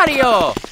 Mario!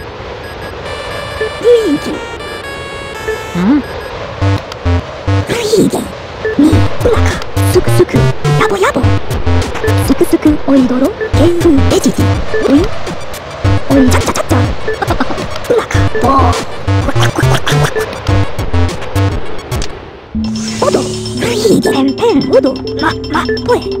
什么？喂！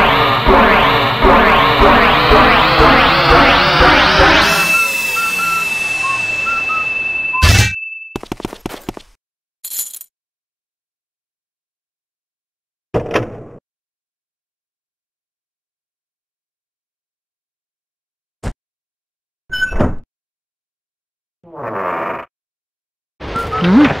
Hmm?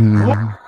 Mario!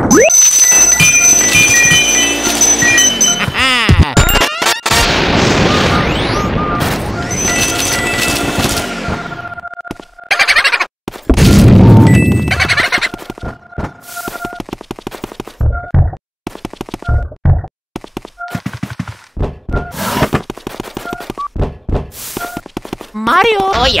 Oh, Oye,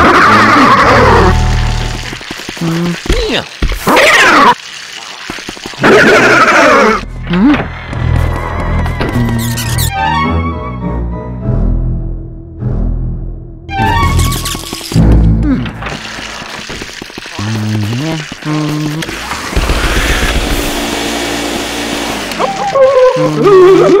음.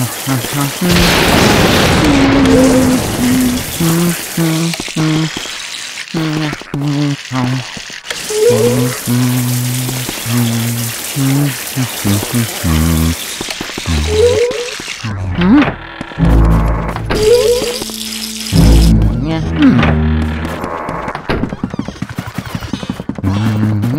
Ow!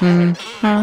Mm-hmm.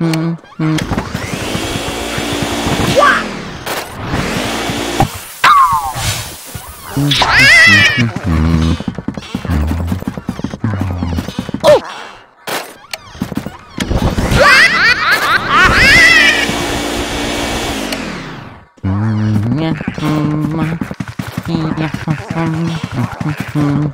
Mm-hmm. mm-hmm.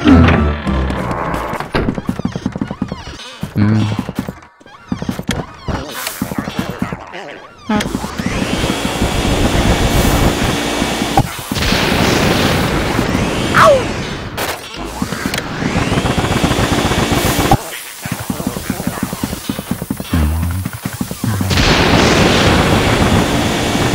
Mm-hmm.